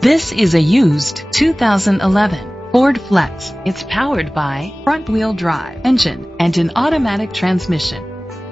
This is a used 2011 Ford Flex. It's powered by front-wheel drive engine and an automatic transmission.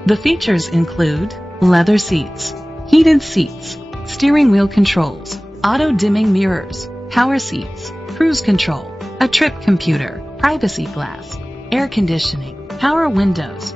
The features include leather seats, heated seats, steering wheel controls, auto-dimming mirrors, power seats, cruise control, a trip computer, privacy glass, air conditioning, power windows.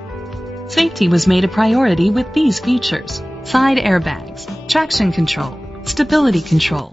Safety was made a priority with these features. Side airbags, traction control, stability control,